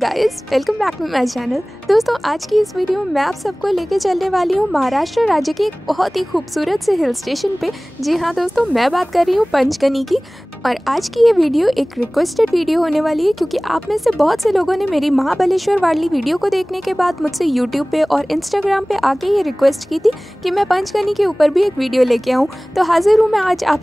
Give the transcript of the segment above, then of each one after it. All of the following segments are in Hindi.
Guys welcome back to my channel दोस्तों, आज की इस वीडियो में मैं आप सबको लेके चलने वाली हूँ महाराष्ट्र राज्य के एक बहुत ही खूबसूरत से हिल स्टेशन पे। जी हाँ दोस्तों, मैं बात कर रही हूँ पंचगनी की। और आज की ये वीडियो एक रिक्वेस्टेड वीडियो होने वाली है, क्योंकि आप में से बहुत से लोगों ने मेरी महाबलेश्वर वाली वीडियो को देखने के बाद मुझसे यूट्यूब पे और इंस्टाग्राम पे आके ये रिक्वेस्ट की थी कि मैं पंचगनी के ऊपर भी एक वीडियो लेके आऊँ। तो हाजिर हूँ मैं आज आप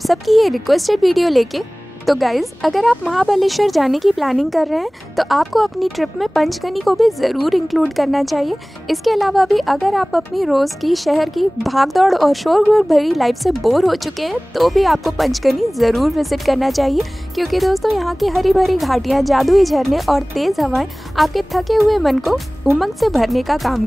सबकी ये रिक्वेस्टेड वीडियो लेके। तो गाइज़ अगर आप महाबलेश्वर जाने की प्लानिंग कर रहे हैं तो आपको अपनी ट्रिप में पंचगनी को भी ज़रूर इंक्लूड करना चाहिए। इसके अलावा भी अगर आप अपनी रोज़ की, शहर की भागदौड़ और शोरगुल भरी लाइफ से बोर हो चुके हैं तो भी आपको पंचगनी ज़रूर विज़िट करना चाहिए। क्योंकि दोस्तों, यहाँ की हरी भरी घाटियाँ, जादुई झरने और तेज़ हवाएँ आपके थके हुए मन को उमंग से भरने का काम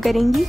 करेंगी।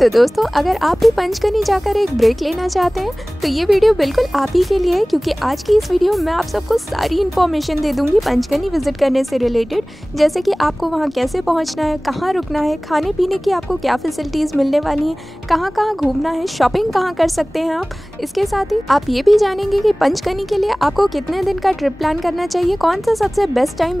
तो दोस्तों, अगर आप भी पंचगनी जाकर एक ब्रेक लेना चाहते हैं तो ये वीडियो बिल्कुल आप ही के लिए है, क्योंकि आज की इस वीडियो में आप सबको सारी इन्फॉर्मेशन दे दूँगी पंचगनी विज़िट करने से रिलेटेड जैसे कि आपको वहाँ कैसे पहुँचना है, कहाँ रुकना है, खाने पीने की आपको क्या फैसिलिटीज़ मिलने वाली हैं, कहाँ कहाँ घूमना है शॉपिंग कहाँ कर सकते हैं आप। इसके साथ ही आप ये भी जानेंगे कि पंचकनी के लिए आपको कितने दिन का ट्रिप प्लान करना चाहिए, कौन सा सबसे बेस्ट टाइम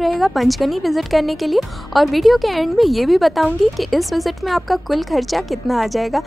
रहेगा पंचकनी विज़िट करने के लिए। और वीडियो के एंड में ये भी बताऊँगी कि इस विज़िट में आपका कुल खर्चा कितना आ जाएगा।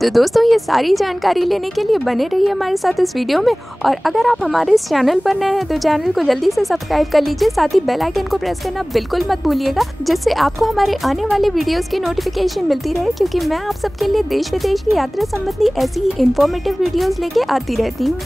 तो दोस्तों, ये सारी जानकारी लेने के लिए बने रहिए हमारे साथ इस वीडियो में। और अगर आप हमारे इस चैनल पर नए हैं तो चैनल को जल्दी से सब्सक्राइब कर लीजिए। साथ ही बेल आइकन को प्रेस करना बिल्कुल मत भूलिएगा, जिससे आपको हमारे आने वाले वीडियोस की नोटिफिकेशन मिलती रहे, क्योंकि मैं आप सबके लिए देश विदेश की यात्रा संबंधी ऐसी ही इन्फॉर्मेटिव वीडियोज़ लेके आती रहती हूँ।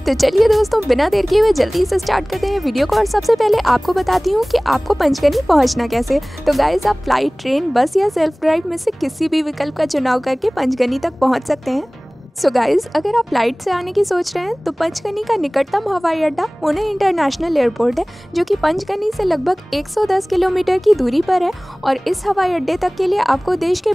तो चलिए दोस्तों, बिना देर किए हुए जल्दी से स्टार्ट करते हैं वीडियो को। और सबसे पहले आपको बताती हूँ कि आपको पंचगनी पहुँचना कैसे। तो गाइज़ आप फ़्लाइट ट्रेन बस या सेल्फ ड्राइव में से किसी भी विकल्प का चुनाव करके पंचगनी तक पहुँच सकते हैं। सो so गाइज़ अगर आप फ़्लाइट से आने की सोच रहे हैं तो पंचगनी का निकटतम हवाई अड्डा पुणे इंटरनेशनल एयरपोर्ट है, जो कि पंचगनी से लगभग 110 किलोमीटर की दूरी पर है और इस हवाई अड्डे तक के लिए आपको देश के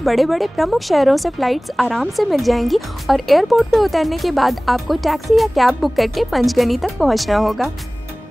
बड़े बड़े प्रमुख शहरों से फ्लाइट्स आराम से मिल जाएँगी और एयरपोर्ट पर उतरने के बाद आपको टैक्सी या कैब बुक करके पंचगनी तक पहुँचना होगा।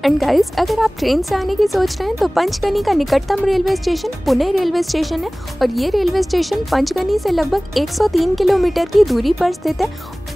एंड गाइस अगर आप ट्रेन से आने की सोच रहे हैं तो पंचगनी का निकटतम railway station Pune railway station है। और ये रेलवे स्टेशन पंचगनी से लगभग 103 किलोमीटर की दूरी पर स्थित है।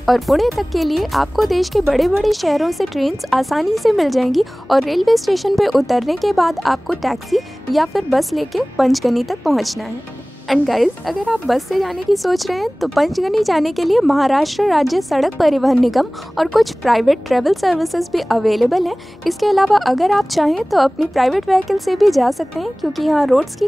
और पुणे तक के लिए आपको देश के बड़े बड़े शहरों से ट्रेन आसानी से मिल जाएँगी। और रेलवे स्टेशन पर उतरने के बाद आपको टैक्सी या फिर बस लेके पंचगनी तक पहुँचना है। एंड गाइज़ अगर आप बस से जाने की सोच रहे हैं तो पंचगनी जाने के लिए महाराष्ट्र राज्य सड़क परिवहन निगम और कुछ प्राइवेट ट्रेवल सर्विसेज़ भी अवेलेबल हैं। इसके अलावा अगर आप चाहें तो अपनी प्राइवेट व्हीकल से भी जा सकते हैं, क्योंकि यहाँ रोड्स की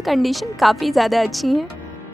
कंडीशन काफ़ी ज़्यादा अच्छी हैं।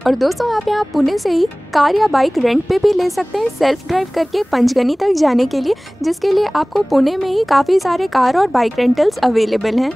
और दोस्तों, आप यहाँ पुणे से ही कार या बाइक रेंट पे भी ले सकते हैं सेल्फ ड्राइव करके पंचगनी तक जाने के लिए, जिसके लिए आपको पुणे में ही काफ़ी सारे कार और बाइक रेंटल्स अवेलेबल हैं।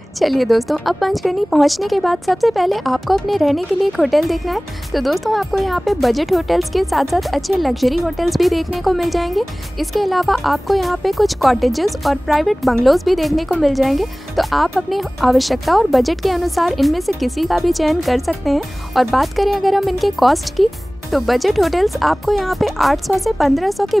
चलिए दोस्तों, अब पंचगनी पहुँचने के बाद सबसे पहले आपको अपने रहने के लिए एक होटल देखना है। तो दोस्तों, आपको यहाँ पे बजट होटल्स के साथ साथ अच्छे लग्जरी होटल्स भी देखने को मिल जाएँगे। इसके अलावा आपको यहाँ पे कुछ कॉटेजेस और प्राइवेट बंगलोज भी देखने को मिल जाएँगे। तो आप अपनी आवश्यकता और बजट के अनुसार इनमें से किसी का भी चयन कर सकते हैं। और बात करें अगर हम इनके कॉस्ट की तो बजट होटल्स आपको यहाँ पे 800 से 1500 के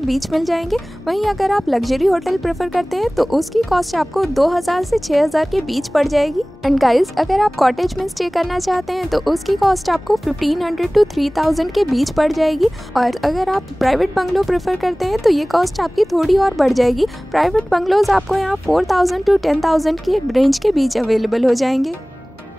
बीच मिल जाएँगे। वहीं अगर आप लग्जरी होटल प्रेफर करते हैं तो उसकी कॉस्ट आपको 2000 से 6000 के बीच पड़ जाएगी। एंड गाइस अगर आप कॉटेज में स्टे करना चाहते हैं तो उसकी कॉस्ट आपको 1500 टू 3000 के बीच पड़ जाएगी। और अगर आप प्राइवेट बंगलो प्रेफर करते हैं तो ये कॉस्ट आपकी थोड़ी और बढ़ जाएगी। प्राइवेट बंगलोज आपको यहाँ फोर टू टेन के रेंज के बीच अवेलेबल हो जाएँगे।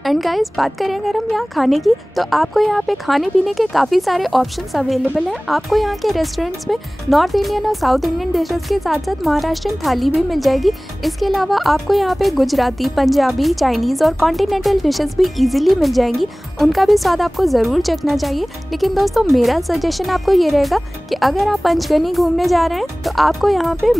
एंड गाइस बात करें अगर हम यहाँ खाने की तो आपको यहाँ पे खाने पीने के काफ़ी सारे ऑप्शंस अवेलेबल हैं। आपको यहाँ के रेस्टोरेंट्स में नॉर्थ इंडियन और साउथ इंडियन डिशेस के साथ साथ महाराष्ट्रियन थाली भी मिल जाएगी। इसके अलावा आपको यहाँ पे गुजराती, पंजाबी चाइनीज़ और कॉन्टीनेंटल डिशेज़ भी ईजिली मिल जाएँगी। उनका भी स्वाद आपको ज़रूर चखना चाहिए। लेकिन दोस्तों, मेरा सजेशन आपको ये रहेगा कि अगर आप पंचगनी घूमने जा रहे हैं तो आपको यहाँ पर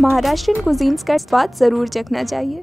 महाराष्ट्रियन कुजीन्स का स्वाद ज़रूर चखना चाहिए।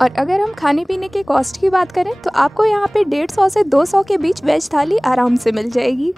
और अगर हम खाने पीने के कॉस्ट की बात करें तो आपको यहाँ पे डेढ़ सौ से दो सौ के बीच वेज थाली आराम से मिल जाएगी।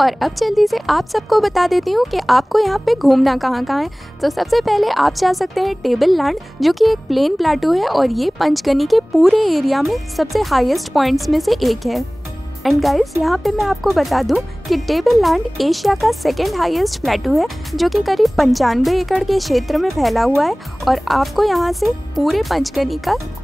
और अब जल्दी से आप सबको बता देती हूँ कि आपको यहाँ पे घूमना कहाँ कहाँ है। तो सबसे पहले आप जा सकते हैं टेबल लैंड जो कि एक प्लेन प्लाटू है और ये पंचगनी के पूरे एरिया में सबसे हाईएस्ट पॉइंट्स में से एक है। एंड गाइस यहाँ पे मैं आपको बता दूँ कि टेबल लैंड एशिया का सेकेंड हाईएस्ट प्लेटू है, जो कि करीब पंचानवे एकड़ के क्षेत्र में फैला हुआ है और आपको यहाँ से पूरे पंचगनी का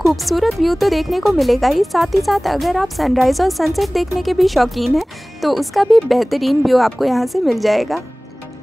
खूबसूरत व्यू तो देखने को मिलेगा ही। साथ ही साथ अगर आप सनराइज़ और सनसेट देखने के भी शौकीन हैं तो उसका भी बेहतरीन व्यू आपको यहाँ से मिल जाएगा।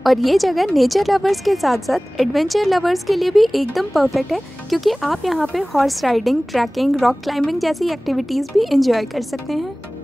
और ये जगह नेचर लवर्स के साथ साथ एडवेंचर लवर्स के लिए भी एकदम परफेक्ट है, क्योंकि आप यहाँ पे horse riding trekking rock climbing जैसी एक्टिविटीज़ भी इंजॉय कर सकते हैं।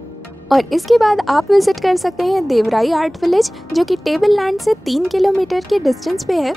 और इसके बाद आप विज़िट कर सकते हैं देवराई आर्ट विलेज, जो कि टेबल लैंड से तीन किलोमीटर के डिस्टेंस पे है।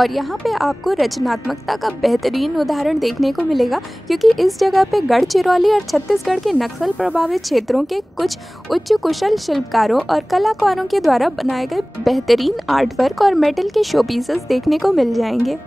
और यहाँ पे आपको रचनात्मकता का बेहतरीन उदाहरण देखने को मिलेगा, क्योंकि इस जगह पे गढ़चिरौली और छत्तीसगढ़ के नक्सल प्रभावित क्षेत्रों के कुछ उच्च कुशल शिल्पकारों और कलाकारों के द्वारा बनाए गए बेहतरीन आर्ट वर्क और मेटल के शो पीसेस देखने को मिल जाएँगे।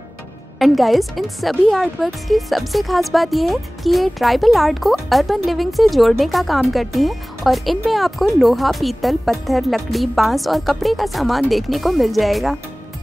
एंड गाइस इन सभी आर्ट वर्क्स की सबसे खास बात यह है कि ये ट्राइबल आर्ट को अर्बन लिविंग से जोड़ने का काम करती हैं और इनमें आपको लोहा, पीतल, पत्थर, लकड़ी, बाँस और कपड़े का सामान देखने को मिल जाएगा।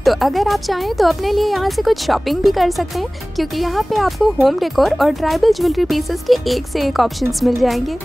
तो अगर आप चाहें तो अपने लिए यहाँ से कुछ शॉपिंग भी कर सकते हैं, क्योंकि यहाँ पे आपको होम डेकोर और ट्राइबल ज्वेलरी पीसेस के एक से एक ऑप्शंस मिल जाएँगे।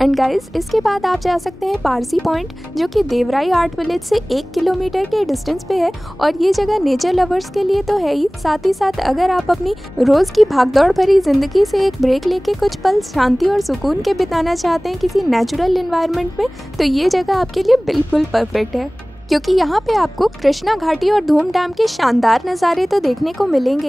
एंड गाइस इसके बाद आप जा सकते हैं पारसी पॉइंट जो कि देवराई आर्ट विलेज से एक किलोमीटर के डिस्टेंस पे है और ये जगह नेचर लवर्स के लिए तो है ही। साथ ही साथ अगर आप अपनी रोज़ की भागदौड़ भरी ज़िंदगी से एक ब्रेक लेके कुछ पल शांति और सुकून के बिताना चाहते हैं किसी नेचुरल इन्वायरमेंट में तो ये जगह आपके लिए बिल्कुल परफेक्ट है। क्योंकि यहाँ पे आपको कृष्णा घाटी और धूम डैम के शानदार नज़ारे तो देखने को मिलेंगे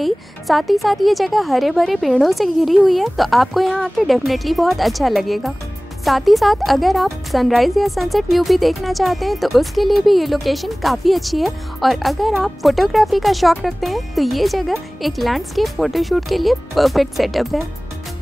ही। साथ ही साथ ये जगह हरे भरे पेड़ों से घिरी हुई है तो आपको यहाँ आके डेफिनेटली बहुत अच्छा लगेगा। साथ ही साथ अगर आप सनराइज़ या सनसेट व्यू भी देखना चाहते हैं तो उसके लिए भी ये लोकेशन काफ़ी अच्छी है। और अगर आप फोटोग्राफी का शौक रखते हैं तो ये जगह एक लैंडस्केप फ़ोटोशूट के लिए परफेक्ट सेटअप है।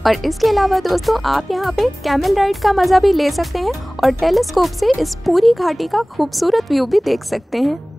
और इसके अलावा दोस्तों, आप यहाँ पे कैमल राइड का मज़ा भी ले सकते हैं और टेलीस्कोप से इस पूरी घाटी का खूबसूरत व्यू भी देख सकते हैं।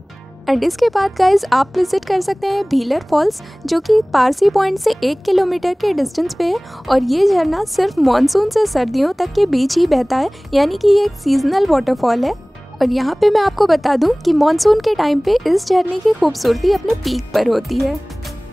एंड इसके बाद गाइज़ आप विज़िट कर सकते हैं भीलर फॉल्स, जो कि पारसी पॉइंट से एक किलोमीटर के डिस्टेंस पे है। और ये झरना सिर्फ़ मानसून से सर्दियों तक के बीच ही बहता है, यानी कि ये एक सीजनल वाटरफॉल है। और यहाँ पे मैं आपको बता दूँ कि मानसून के टाइम पे इस झरने की खूबसूरती अपने पीक पर होती है।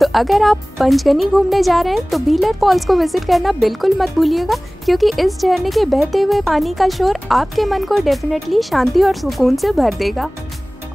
तो अगर आप पंचगनी घूमने जा रहे हैं तो भीलर फॉल्स को विज़िट करना बिल्कुल मत भूलिएगा, क्योंकि इस झरने के बहते हुए पानी का शोर आपके मन को डेफिनेटली शांति और सुकून से भर देगा।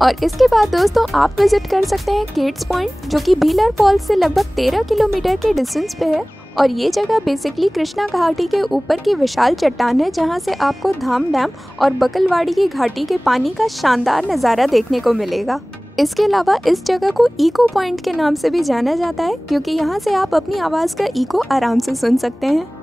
और इसके बाद दोस्तों, आप विज़िट कर सकते हैं केट्स पॉइंट जो कि भीलर फॉल्स से लगभग 13 किलोमीटर के डिस्टेंस पे है। और ये जगह बेसिकली कृष्णा घाटी के ऊपर की विशाल चट्टान है, जहाँ से आपको धाम डैम और बकलवाड़ी की घाटी के पानी का शानदार नज़ारा देखने को मिलेगा। इसके अलावा इस जगह को इको पॉइंट के नाम से भी जाना जाता है, क्योंकि यहाँ से आप अपनी आवाज़ का इको आराम से सुन सकते हैं।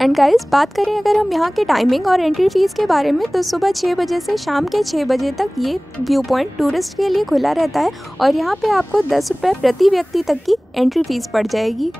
एंड गाइस बात करें अगर हम यहाँ के टाइमिंग और एंट्री फ़ीस के बारे में तो सुबह छः बजे से शाम के छः बजे तक ये व्यू पॉइंट टूरिस्ट के लिए खुला रहता है और यहाँ पे आपको दस रुपये प्रति व्यक्ति तक की एंट्री फ़ीस पड़ जाएगी।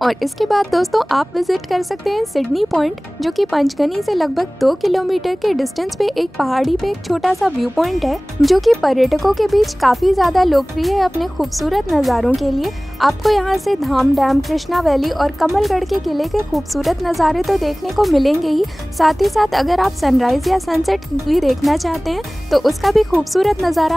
और इसके बाद दोस्तों आप विज़िट कर सकते हैं सिडनी पॉइंट, जो कि पंचगनी से लगभग दो किलोमीटर के डिस्टेंस पे एक पहाड़ी पे एक छोटा सा व्यू पॉइंट है, जो कि पर्यटकों के बीच काफ़ी ज़्यादा लोकप्रिय है अपने खूबसूरत नज़ारों के लिए। आपको यहाँ से धाम डैम, कृष्णा वैली और कमलगढ़ के किले के खूबसूरत नज़ारे तो देखने को मिलेंगे ही। साथ ही साथ अगर आप सनराइज़ या सनसेट भी देखना चाहते हैं तो उसका भी खूबसूरत नज़ारा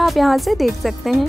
आप यहाँ से देख सकते हैं।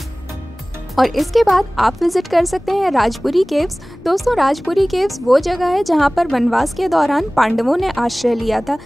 और इसके बाद आप विज़िट कर सकते हैं राजपुरी केव्स दोस्तों, राजपुरी केव्स वो जगह है जहाँ पर वनवास के दौरान पांडवों ने आश्रय लिया था।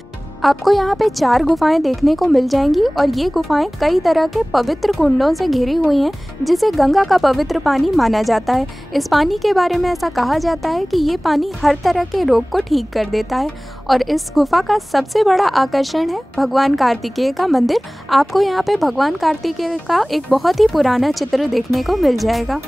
आपको यहाँ पे चार गुफाएँ देखने को मिल जाएँगी और ये गुफाएँ कई तरह के पवित्र कुंडों से घिरी हुई हैं, जिसे गंगा का पवित्र पानी माना जाता है। इस पानी के बारे में ऐसा कहा जाता है कि ये पानी हर तरह के रोग को ठीक कर देता है और इस गुफा का सबसे बड़ा आकर्षण है भगवान कार्तिकेय का मंदिर। आपको यहाँ पे भगवान कार्तिकेय का एक बहुत ही पुराना चित्र देखने को मिल जाएगा।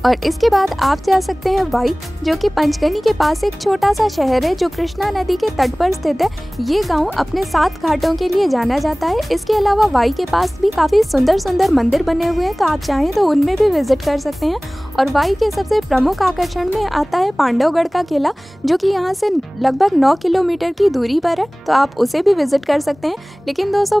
और इसके बाद आप जा सकते हैं वाई, जो कि पंचगनी के पास एक छोटा सा शहर है, जो कृष्णा नदी के तट पर स्थित है। ये गाँव अपने सात घाटों के लिए जाना जाता है। इसके अलावा वाई के पास भी काफ़ी सुंदर सुंदर मंदिर बने हुए हैं तो आप चाहें तो उनमें भी विज़िट कर सकते हैं। और वाई के सबसे प्रमुख आकर्षण में आता है पांडवगढ़ का किला, जो कि यहाँ से लगभग नौ किलोमीटर की दूरी पर है तो आप उसे भी विज़िट कर सकते हैं। लेकिन दोस्तों,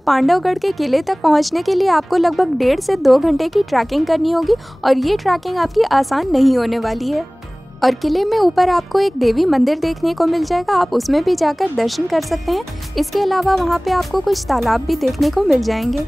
पांडवगढ़ के किले तक पहुँचने के लिए आपको लगभग डेढ़ से दो घंटे की ट्रैकिंग करनी होगी, और ये ट्रैकिंग आपकी आसान नहीं होने वाली है। और किले में ऊपर आपको एक देवी मंदिर देखने को मिल जाएगा। आप उसमें भी जाकर दर्शन कर सकते हैं। इसके अलावा वहाँ पे आपको कुछ तालाब भी देखने को मिल जाएँगे।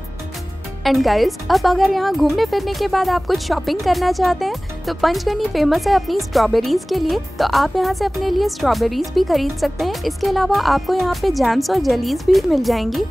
एंड गाइस अब अगर यहाँ घूमने फिरने के बाद आप कुछ शॉपिंग करना चाहते हैं तो पंचगनी फ़ेमस है अपनी स्ट्रॉबेरीज के लिए। तो आप यहाँ से अपने लिए स्ट्रॉबेरीज भी खरीद सकते हैं। इसके अलावा आपको यहाँ पे जैम्स और जलीज भी मिल जाएँगी।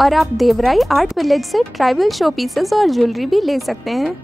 और आप देवराई आर्ट विलेज से ट्राइबल शो पीसेस और ज्वेलरी भी ले सकते हैं।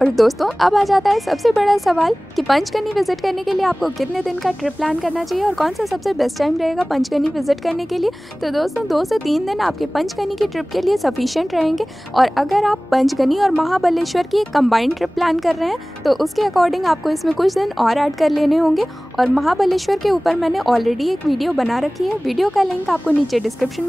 और दोस्तों, अब आ जाता है सबसे बड़ा सवाल कि पंचकनी विज़िट करने के लिए आपको कितने दिन का ट्रिप प्लान करना चाहिए और कौन सा सबसे बेस्ट टाइम रहेगा पंचकनी विज़िट करने के लिए? तो दोस्तों, दो से तीन दिन आपके पंचकनी की ट्रिप के लिए सफिशियंट रहेंगे। और अगर आप पंचगनी और महाबलेश्वर की एक कंबाइंड ट्रिप प्लान कर रहे हैं तो उसके अकॉर्डिंग आपको इसमें कुछ दिन और ऐड कर लेने होंगे। और महाबलेश्वर के ऊपर मैंने ऑलरेडी एक वीडियो बना रखी है। वीडियो का लिंक आपको नीचे डिस्क्रिप्शन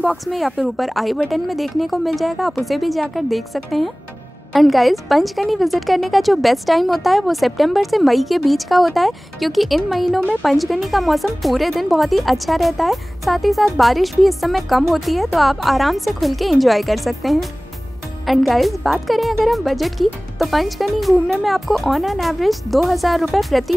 बॉक्स में या फिर ऊपर आई बटन में देखने को मिल जाएगा। आप उसे भी जाकर देख सकते हैं। एंड गाइज़ पंचकनी विज़िट करने का जो बेस्ट टाइम होता है, वो सितंबर से मई के बीच का होता है, क्योंकि इन महीनों में पंचगनी का मौसम पूरे दिन बहुत ही अच्छा रहता है। साथ ही साथ बारिश भी इस समय कम होती है तो आप आराम से खुल के इंजॉय कर सकते हैं। एंड गाइस बात करें अगर हम बजट की तो पंचकनी घूमने में आपको ऑन एन एवरेज दो हज़ार रुपये प्रति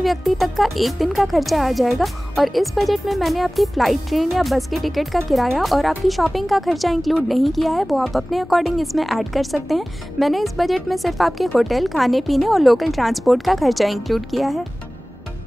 व्यक्ति तक का एक दिन का खर्चा आ जाएगा और इस बजट में मैंने आपकी फ़्लाइट ट्रेन या बस के टिकट का किराया और आपकी शॉपिंग का खर्चा इंक्लूड नहीं किया है, वो आप अपने अकॉर्डिंग इसमें ऐड कर सकते हैं। मैंने इस बजट में सिर्फ़ आपके होटल खाने पीने और लोकल ट्रांसपोर्ट का खर्चा इंक्लूड किया है।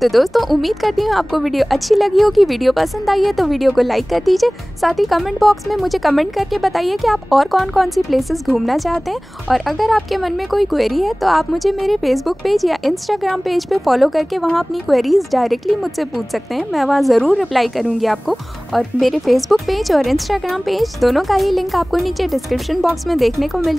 तो दोस्तों उम्मीद करती हूँ आपको वीडियो अच्छी लगी होगी। वीडियो पसंद आई है तो वीडियो को लाइक कर दीजिए। साथ ही कमेंट बॉक्स में मुझे कमेंट करके बताइए कि आप और कौन कौन सी प्लेसेस घूमना चाहते हैं। और अगर आपके मन में कोई क्वेरी है तो आप मुझे मेरे फेसबुक पेज या इंस्टाग्राम पेज पे फॉलो करके वहाँ अपनी क्वेरीज डायरेक्टली मुझसे पूछ सकते हैं। मैं वहाँ ज़रूर रिप्लाई करूँगी आपको। और मेरे फेसबुक पेज और इंस्टाग्राम पेज दोनों का ही लिंक आपको नीचे डिस्क्रिप्शन बॉक्स में देखने को मिल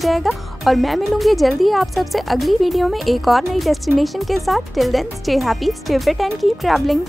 जाएगा। और मैं मिलूँगी जल्दी आप सबसे अगली वीडियो में एक और नई डेस्टिनेशन के साथ। Till then stay happy stay fit and keep travelling